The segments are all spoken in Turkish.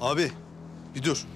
Abi bir dur.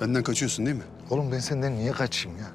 Benden kaçıyorsun değil mi? Oğlum ben senden niye kaçayım ya?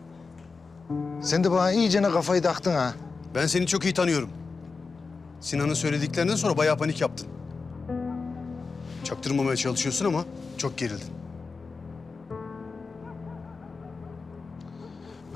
Sen de bana iyicene kafayı taktın ha. Ben seni çok iyi tanıyorum. Sinan'ın söylediklerinden sonra bayağı panik yaptın. Çaktırmamaya çalışıyorsun ama çok gerildin.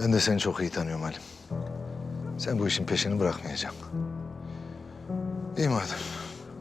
Ben de seni çok iyi tanıyorum Halim. Sen bu işin peşini bırakmayacaksın. İyi madem.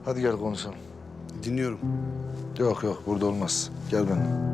Hadi gel konuşalım. Dinliyorum. Yok yok burada olmaz. Gel benimle.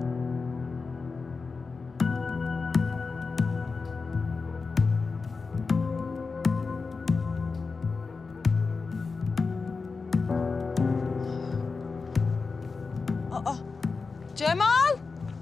Cemal!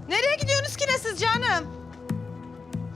Nereye gidiyorsunuz ki ne siz canım?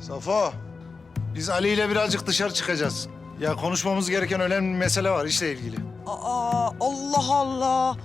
Safo. Biz Ali ile birazcık dışarı çıkacağız. Ya konuşmamız gereken önemli bir mesele var işle ilgili. Aa, Allah Allah.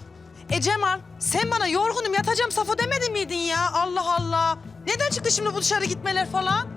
E Cemal, sen bana yorgunum yatacağım Safo demedin miydin ya? Allah Allah. Neden çıktı şimdi bu dışarı gitmeler falan?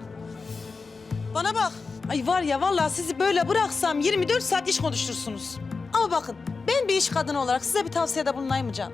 Bana bak. Ay var ya vallahi sizi böyle bıraksam 24 saat iş konuşursunuz. Ama bakın ben bir iş kadını olarak size bir tavsiyede bulunayım mı canım?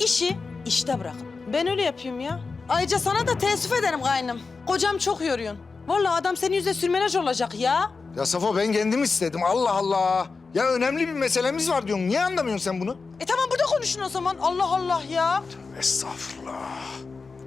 İşi işte bırakın. Ben öyle yapıyorum ya. Ayrıca sana da teessüf ederim kaynım. Kocam çok yoruyorsun. Vallahi adam senin yüzüne sürmenaj olacak ya. Ya Safo ben kendim istedim. Allah Allah. Ya önemli bir meselemiz var diyorum. Niye anlamıyorsun sen bunu? E tamam burada konuşun o zaman. Allah Allah ya. Estağfurullah.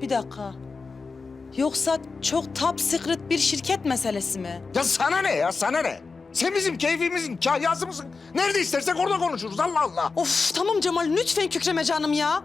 Bir dakika. Yoksa çok top secret bir şirket meselesi mi? Ya sana ne ya sana ne? Sen bizim keyfimizin kahyası mısın? Nerede istersek orada konuşuruz Allah Allah. Of tamam Cemal lütfen kükreme canım ya.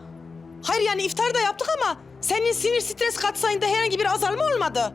Hayır yani iftar da yaptık ama senin sinir stres katsayında herhangi bir azalma olmadı.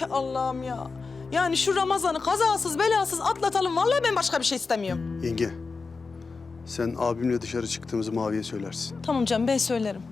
Te Allah'ım ya. Yani şu Ramazan'ı kazasız belasız atlatalım. Vallahi ben başka bir şey istemiyorum. Yenge, sen abimle dışarı çıktığımızı Mavi'ye söylersin. Tamam canım ben söylerim.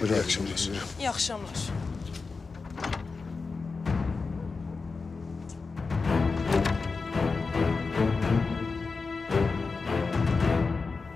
Yürü akşamlar. İyi akşamlar.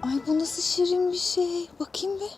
Ay bu nasıl şirin bir şey. Bakayım bir.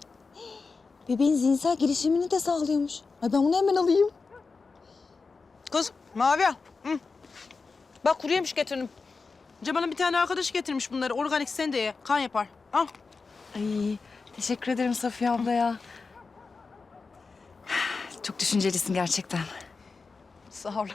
Bebeğin zihinsel gelişimini de sağlıyormuş. Ay ben bunu hemen alayım. Kız Mavi al. Hı. Bak kuru yemiş getirdim. Cemal'in bir tane arkadaşı getirmiş bunları. Organik sen de ye. Kan yapar. Al. Ay teşekkür ederim Safiye abla ya. Çok düşüncelisin gerçekten. Sağ ol.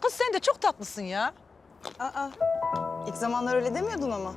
Kız sen de çok tatlısın ya. Aa, ilk zamanlar öyle demiyordun ama.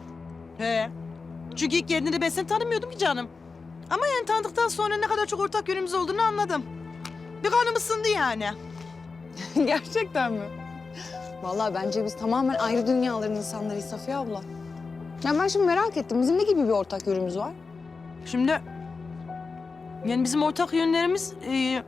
He. Çünkü ilk geldiğinde ben seni tanımıyordum ki canım. Ama yani tanıdıktan sonra ne kadar çok ortak yönümüz olduğunu anladım. Bir kanım ısındı yani. Gerçekten mi? Vallahi bence biz tamamen ayrı dünyaların insanlarıyız Safiye abla. Ya ben şimdi merak ettim. Bizim ne gibi bir ortak yönümüz var? Şimdi yani bizim ortak yönlerimiz... e,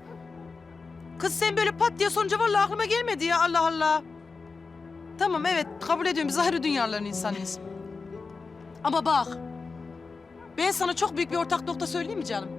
kız sen böyle pat diye sorunca vallahi aklıma gelmedi ya Allah Allah. Tamam evet kabul ediyorum biz ayrı dünyaların insanıyız. Ama bak ben sana çok büyük bir ortak nokta söyleyeyim mi canım?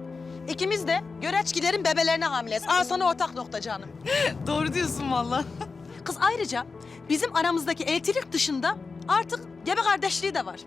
İkimiz de göreçkilerin bebelerine hamileyiz. Aa sana ortak nokta canım. Doğru diyorsun vallahi. Kız ayrıca bizim aramızdaki eltilik dışında artık gebe kardeşliği de var.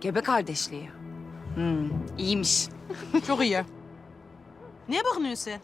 Gebe kardeşliği. Hmm, iyiymiş. Çok iyi. Niye bakmıyorsun sen?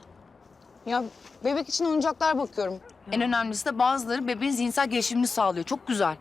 Ya bebek için oyuncaklar bakıyorum. En önemlisi de bazıları bebeğin zihinsel gelişimini sağlıyor. Çok güzel.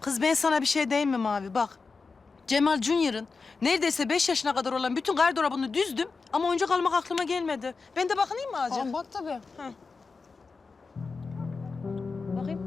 Kız ben sana bir şey diyeyim mi Mavi? Bak. Cemal Junior'ın neredeyse beş yaşına kadar olan bütün gardırobunu düzdüm ama oyuncak almak aklıma gelmedi. Ben de bakayım mı azıcık? Aa, bak tabii. Bakayım.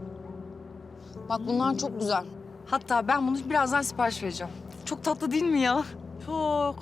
Bak bunlar çok güzel. Hatta ben bunu birazdan sipariş vereceğim. Çok tatlı değil mi ya? Çok.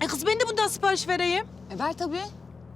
E kız ben de bundan sipariş vereyim. E ver tabii.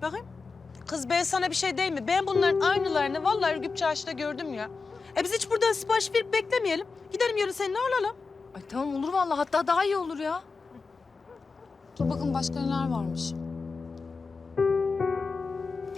Bakayım. Kız ben sana bir şey diyeyim mi? Ben bunların aynılarını vallahi Ürgüp Çarşı'da gördüm ya. E biz hiç buradan sipariş verip beklemeyelim. Gidelim yarın seninle alalım. Ay tamam olur vallahi. Hatta daha iyi olur ya. Dur bakın başka neler varmış.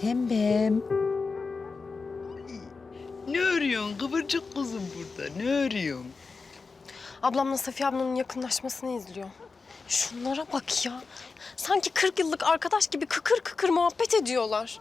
Pembem. Ne örüyorsun kıvırcık kızım burada? Ne örüyorsun? Ablamla Safiye ablanın yakınlaşmasını izliyor. Şunlara bak ya. Sanki 40 yıllık arkadaş gibi kıkır kıkır muhabbet ediyorlar.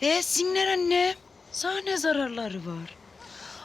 E sinler anne. Sana ne zararları var?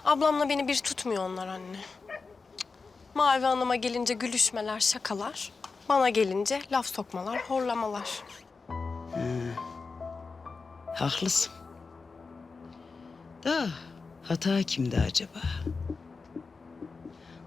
Ablamla beni bir tutmuyor onlar anne. Mavi Hanım'a gelince gülüşmeler, şakalar. Bana gelince laf sokmalar, horlamalar. Haklısın. Da hata kimde acaba?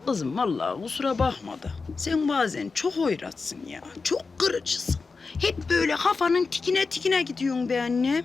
Kızım vallahi kusura bakma da. Sen bazen çok hoyratsın ya. Çok kırıcısın. Hep böyle kafanın tikine tikine gidiyorsun be annem.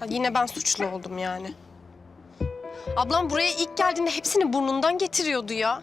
Ha, Yine ben suçlu oldum yani. Ablam buraya ilk geldiğinde hepsini burnundan getiriyordu ya.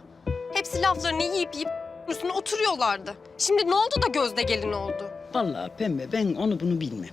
Hepsi laflarını yiyip yiyip üstüne oturuyorlardı. Şimdi ne oldu da gözde gelin oldu? Vallahi pembe ben onu bunu bilmem.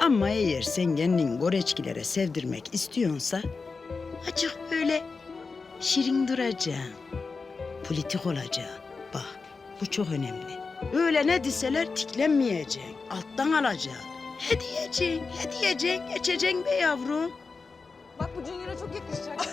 Ama eğer sen kendini goreçkilere sevdirmek istiyorsa... ...acık böyle şirin duracaksın. Politik olacaksın. Bak bu çok önemli. Öyle ne deseler tiklenmeyeceksin. Alttan alacaksın. He diyeceksin, he geçeceksin be yavrum. Bak bu Junior'a çok yakışacak.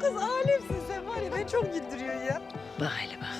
Kız alemsin sen var ya beni çok güldürüyor ya. Bak hele bak.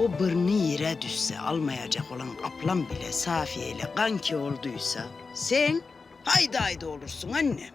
O bırnı yere düşse almayacak olan kaplan bile Safiye ile kanki olduysa... ...sen haydi haydi olursun anne.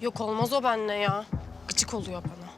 Yok olmaz o benle ya. Gıcık oluyor bana.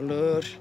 Olur.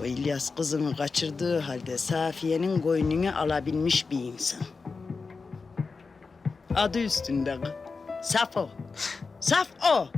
O İlyas kızını kaçırdığı halde Safiye'nin koynunu alabilmiş bir insan. Adı üstünde. Saf o. Saf o.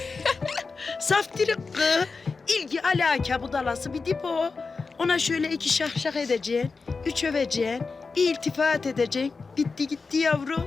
Saf dirik kız. İlgi alaka budalası bir dip o. Ona şöyle iki şahşak edeceksin, üç öveceksin, bir iltifat edeceksin. Bitti gitti yavrum.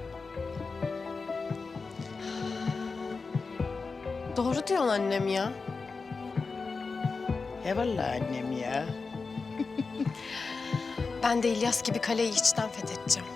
Doğru diyorsun annem ya. He vallahi annem ya. Ben de İlyas gibi kaleyi içten fethedeceğim.